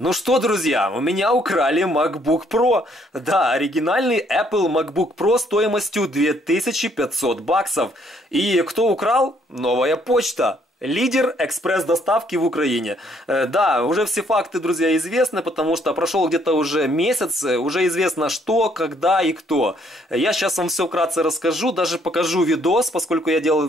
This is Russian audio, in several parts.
Ну что, друзья, у меня украли MacBook Pro. Да, оригинальный Apple MacBook Pro стоимостью 2500 баксов. И кто украл? Новая почта. Лидер экспресс-доставки в Украине. Э, да, уже все факты, друзья, известны, потому что прошел где-то уже месяц, э, уже известно что, когда и кто. Я сейчас вам все вкратце расскажу, даже покажу видос, поскольку я делал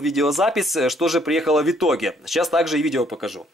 видеозапись, э, что же приехало в итоге. Сейчас также и видео покажу.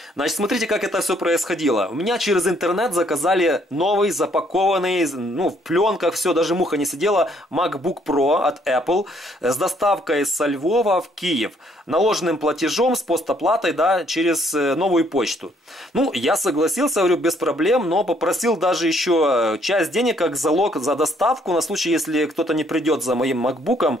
Значит, смотрите, как это все происходило. У меня через интернет заказали новый, запакованный, ну, в пленках, все, даже муха не сидела, MacBook Pro от Apple с доставкой со Львова в Киев. Наложенным платежом с постоплатой, да, через э, новую почту. Ну, я согласился, говорю, без проблем, но попросил даже еще часть денег как залог за доставку на случай, если кто-то не придет за моим макбуком.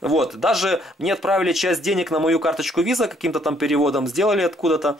Вот, даже мне отправили часть денег на мою карточку виза, каким-то там переводом сделали откуда-то.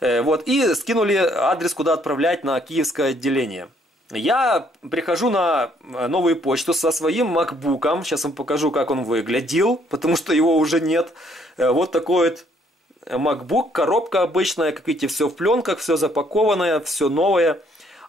Э, вот, и скинули адрес, куда отправлять на киевское отделение. Я прихожу на э, новую почту со своим макбуком. Сейчас вам покажу, как он выглядел, потому что его уже нет. Э, вот такой вот MacBook, коробка обычная, как видите, все в пленках, все запакованное, все новое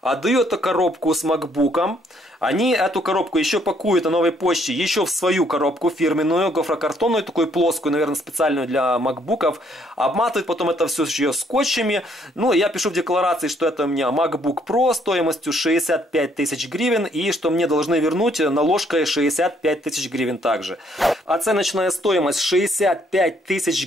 отдаю эту коробку с макбуком. Они эту коробку еще пакуют на новой почте, еще в свою коробку фирменную, гофрокартонную, такую плоскую, наверное, специальную для макбуков. Обматывают потом это все еще скотчами. Ну, я пишу в декларации, что это у меня MacBook Pro стоимостью 65 тысяч гривен и что мне должны вернуть наложкой 65 тысяч гривен также. Оценочная стоимость 65 тысяч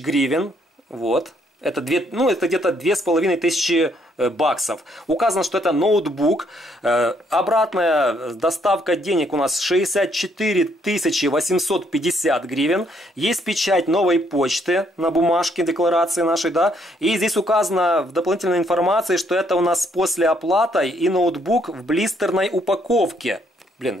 гривен. Вот. Это, две, ну, это где-то две с половиной тысячи баксов. Указано, что это ноутбук. Э, обратная доставка денег у нас 64 850 гривен. Есть печать новой почты на бумажке декларации нашей, да. И здесь указано в дополнительной информации, что это у нас после оплаты и ноутбук в блистерной упаковке. Блин,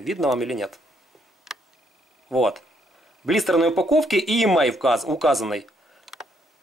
видно вам или нет? Вот. Блистерной упаковке и email указанный.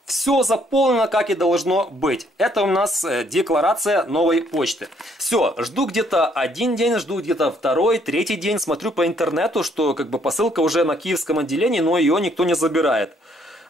Все заполнено, как и должно быть. Это у нас э, декларация новой почты. Все, жду где-то один день, жду где-то второй, третий день. Смотрю по интернету, что как бы посылка уже на киевском отделении, но ее никто не забирает.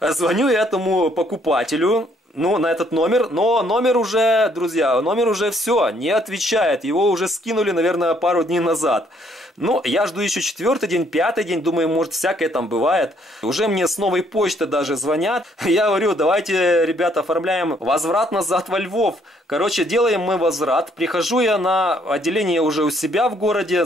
Звоню я этому покупателю, ну, на этот номер, но номер уже, друзья, номер уже все, не отвечает, его уже скинули, наверное, пару дней назад. Ну, я жду еще четвертый день, пятый день, думаю, может, всякое там бывает. Уже мне с новой почты даже звонят. Я говорю, давайте, ребята, оформляем возврат назад во Львов. Короче, делаем мы возврат. Прихожу я на отделение уже у себя в городе,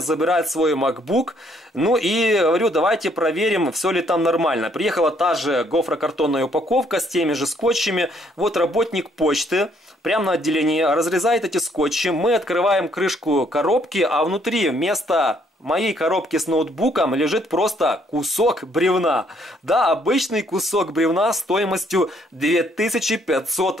забирает свой MacBook. Ну и говорю, давайте проверим, все ли там нормально. Приехала та же гофрокартонная упаковка с теми же скотчами. Вот работник почты прямо на отделении разрезает эти скотчи. Мы открываем крышку коробки, а внутри вместо моей коробки с ноутбуком лежит просто кусок бревна. Да, обычный кусок бревна стоимостью 2500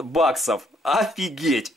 баксов. Офигеть!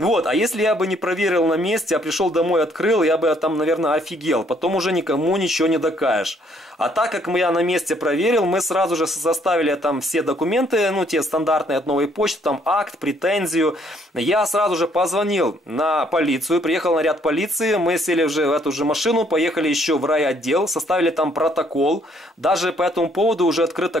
Вот, а если я бы не проверил на месте, а пришел домой, открыл, я бы там, наверное, офигел. Потом уже никому ничего не докажешь. А так как я на месте проверил, мы сразу же составили там все документы, ну, те стандартные от новой почты, там акт, претензию. Я сразу же позвонил на полицию, приехал наряд полиции, мы сели уже в эту же машину, поехали еще в райотдел, составили там протокол. Даже по этому поводу уже открыто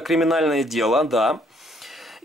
криминальное дело, да.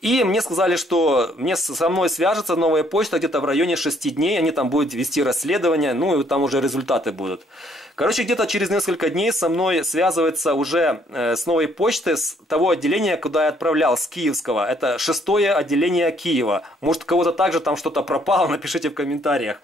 И мне сказали, что мне со мной свяжется новая почта где-то в районе 6 дней, они там будут вести расследование, ну и там уже результаты будут. Короче, где-то через несколько дней со мной связывается уже э, с новой почты с того отделения, куда я отправлял, с Киевского. Это шестое отделение Киева. Может, кого-то также там что-то пропало, напишите в комментариях.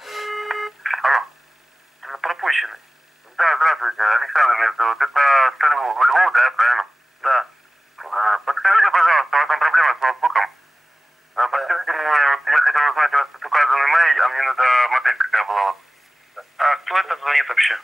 Алло, пропущенный. Да, здравствуйте, Александр. Это Стальвов, Львов, да, правильно? Да. А, подскажите, пожалуйста, у вас там проблема с ноутбуком? А, подскажите мне, вот я хотел узнать, у вас тут указан имейл, а мне надо модель какая была. А кто это звонит вообще?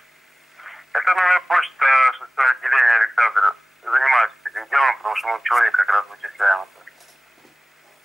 Это новая почта, шестое отделение, Александр. Занимаюсь этим делом, потому что мы человек как раз вычисляем это.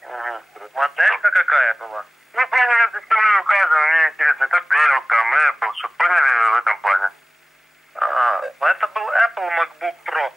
Угу. Моделька какая была? Ну, поняли, это все указано, мне интересно, это Dell, там, Apple, что поняли в этом плане? А, это был Apple MacBook Pro.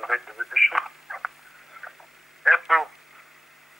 Давайте запишу. Apple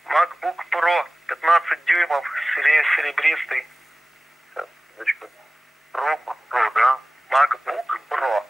MacBook Pro 15 дюймов, серебристый. Сейчас, секундочку. Pro, Pro, да? MacBook Pro.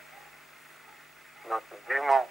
15 дюймов,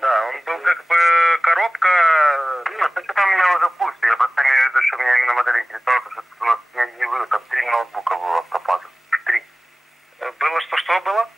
Да, он был как бы коробка... Нет, это там я уже уже в курсе. Я просто имею в виду, что меня именно модель интересовала, что у нас не, не вы, там три ноутбука было автопаза. Три. Э, Было что, что было?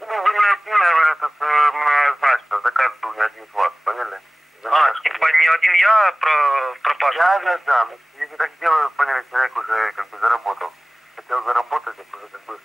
Ну, вы не один, я говорю, это э, мне что заказ был не один из вас, поняли? За А, типа не один я про пропажу. Да, да, да. Ну, Если так делаю, поняли, человек уже как бы заработал. Хотел заработать, так уже как бы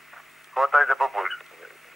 хватает да побольше.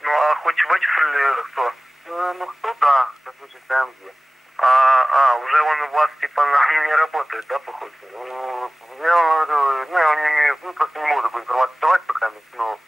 Ну а хоть вычислили кто? Ну, ну кто да, в случае КМГ. А, а, уже он у вас типа не работает, да, походу? Ну, я говорю, не, он не, имеет- ну, просто не могу такую информацию давать пока, но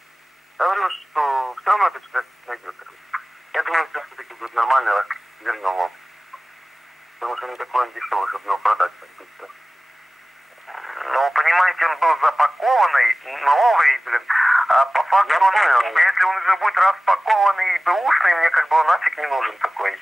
я говорю, что все равно это человек найдет. Я думаю, что все-таки будет нормально, раз вернем вам. Потому что не такой он дешевый, чтобы его продать так быстро. Ну, понимаете, он был запакованный, новый, блин. А по факту, Я он, понял. если он уже будет распакованный и бэушный, мне как бы он нафиг не нужен такой.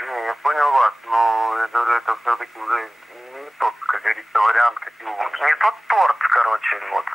Не, я понял вас, но я говорю, это все-таки уже не тот, как говорится, вариант, какие у вас. Не тот торт, короче, вот.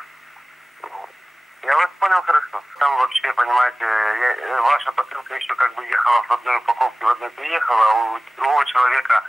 Я вас понял хорошо. Там вообще, понимаете, я- э, ваша посылка еще как бы ехала в одной упаковке, в одной приехала, а у другого человека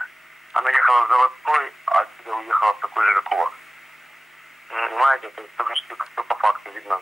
она ехала в заводской, а отсюда уехала в такой же, как у вас. Понимаете, то есть только что всё по факту видно.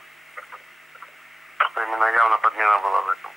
Что именно явно подмена была в этом.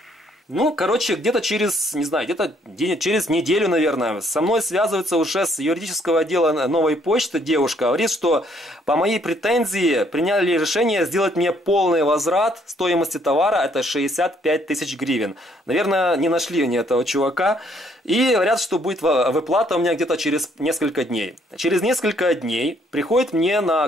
Ну, короче, где-то через, не знаю, где-то через неделю, наверное, со мной связывается уже с юридического отдела новой почты девушка. Говорит, что по моей претензии приняли решение сделать мне полный возврат стоимости товара, это 65 тысяч гривен. Наверное, не нашли они этого чувака. И говорят, что будет выплата у меня где-то через несколько дней. Через несколько дней приходит мне на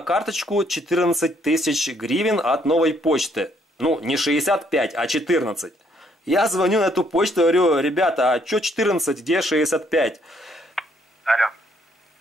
карточку 14 тысяч гривен от новой почты. Ну, не 65, а 14. Я звоню на эту почту, говорю, ребята, а что 14, где 65? Алло.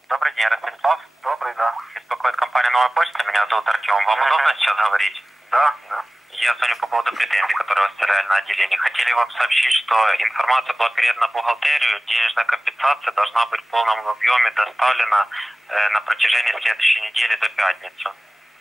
Добрый день, Ростислав. Добрый, да. Беспокоит компания «Новая почта». Меня зовут Артем. Вам удобно сейчас говорить? Да, да. Я звоню по поводу претензий, которые вы оставляли на отделении. Хотели вам сообщить, что информация была передана в бухгалтерию. Денежная компенсация должна быть в полном объеме доставлена э, на протяжении следующей недели до пятницы.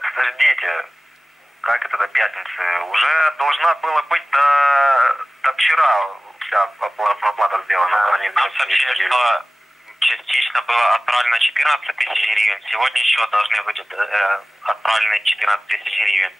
Подождите, как это до пятницы? Уже должна была быть до, до вчера вся опла- оплата сделана. а Нам сообщили, что частично было отправлено 14 тысяч гривен. Сегодня еще должны быть э, отправлены 14 тысяч гривен.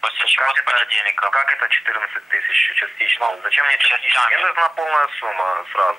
После чего Как с понедельника. Как это 14 тысяч частично? Ну, Зачем мне частично? Мне нужна полная сумма сразу.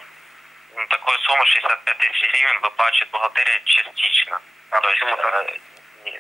Ну, Такую сумму 65 тысяч гривен выплачивает бухгалтерия частично. А То есть почему так?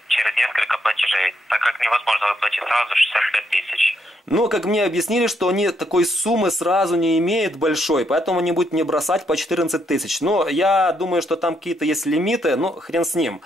Через несколько платежей, так как невозможно выплатить сразу 65 тысяч. Но, как мне объяснили, что они такой суммы сразу не имеют большой, поэтому они будут мне бросать по 14 тысяч. Но я думаю, что там какие-то есть лимиты, ну, хрен с ним.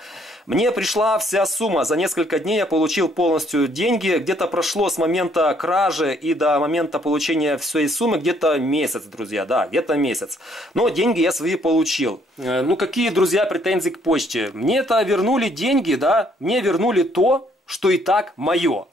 Мне пришла вся сумма. За несколько дней я получил полностью деньги. Где-то прошло с момента кражи и до момента получения всей суммы где-то месяц, друзья. Да, где-то месяц. Но деньги я свои получил. Э, Ну, какие, друзья, претензии к почте? Мне это вернули деньги, да? Мне вернули то, что и так мое.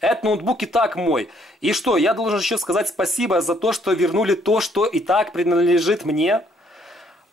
Этот ноутбук и так мой. И что, я должен еще сказать спасибо за то, что вернули то, что и так принадлежит мне?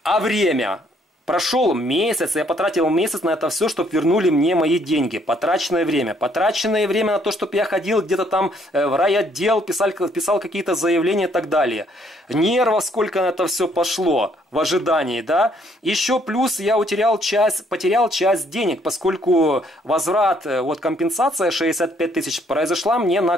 А время? Прошел месяц, я потратил месяц на это все, чтобы вернули мне мои деньги. Потраченное время. Потраченное время на то, чтобы я ходил где-то там э, в райотдел, писал, писал какие-то заявления и так далее. Нервов сколько на это все пошло в ожидании, да? Еще плюс я утерял часть, потерял часть денег, поскольку возврат, э, вот компенсация 65 тысяч произошла мне на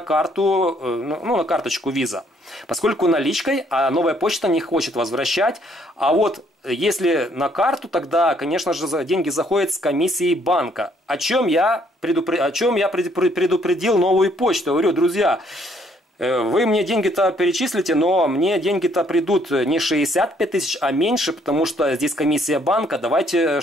карту, э, ну, ну, на карточку виза. Поскольку наличкой, а новая почта не хочет возвращать. А вот если на карту, тогда, конечно же, деньги заходят с комиссией банка. О чем я, предупр- о чем я предупр- предупредил новую почту. Говорю, друзья, э, вы мне деньги-то перечислите, но мне деньги-то придут не 65 тысяч, а меньше, потому что здесь комиссия банка, давайте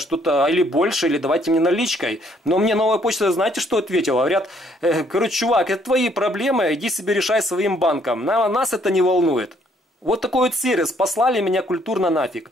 что-то или больше, или давайте мне наличкой. Но мне новая почта, знаете, что ответила? Говорят, «Э, короче, чувак, это твои проблемы, иди себе решай своим банком. На, нас это не волнует. Вот такой вот сервис, послали меня культурно нафиг.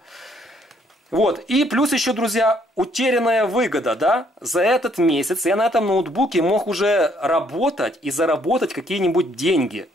Вот, и плюс еще, друзья, утерянная выгода, да? За этот месяц я на этом ноутбуке мог уже работать и заработать какие-нибудь деньги.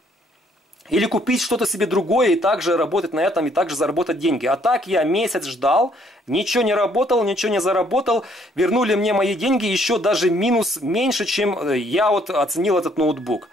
Или купить что-то себе другое и также работать на этом, и также заработать деньги. А так я месяц ждал, ничего не работал, ничего не заработал. Вернули мне мои деньги еще даже минус меньше, чем э, я вот оценил этот ноутбук.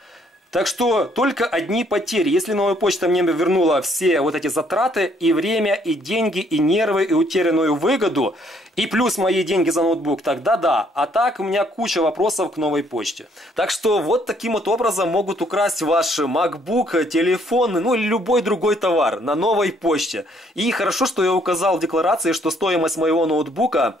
Так что только одни потери. Если новая почта мне вернула все вот эти затраты, и время, и деньги, и нервы, и утерянную выгоду, и плюс мои деньги за ноутбук, тогда да. А так у меня куча вопросов к новой почте. Так что вот таким вот образом могут украсть ваш MacBook, телефон, ну или любой другой товар на новой почте. И хорошо, что я указал в декларации, что стоимость моего ноутбука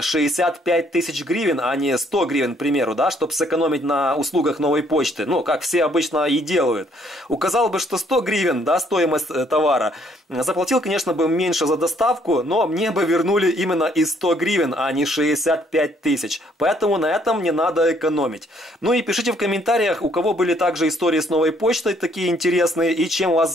65 тысяч гривен, а не 100 гривен, к примеру, да, чтобы сэкономить на услугах новой почты. Ну, как все обычно и делают. Указал бы, что 100 гривен, да, стоимость э, товара. Заплатил, конечно, бы меньше за доставку, но мне бы вернули именно и 100 гривен а не 65 тысяч. Поэтому на этом не надо экономить. Ну и пишите в комментариях, у кого были также истории с новой почтой такие интересные и чем у вас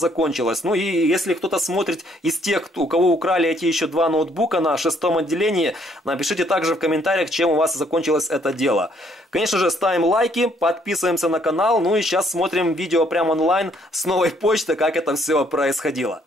закончилось. Ну и если кто-то смотрит из тех, у кого украли эти еще два ноутбука на шестом отделении, напишите также в комментариях, чем у вас закончилось это дело. Конечно же, ставим лайки, подписываемся на канал, ну и сейчас смотрим видео прямо онлайн с новой почты, как это все происходило.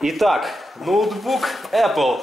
Итак, ноутбук Apple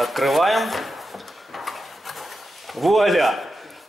Открываем. Вуаля!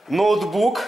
Ноутбук,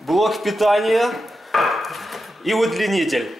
блок питания и удлинитель.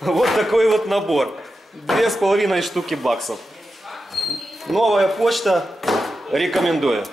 Вот такой вот набор. Две с половиной штуки баксов. Новая почта. Рекомендую.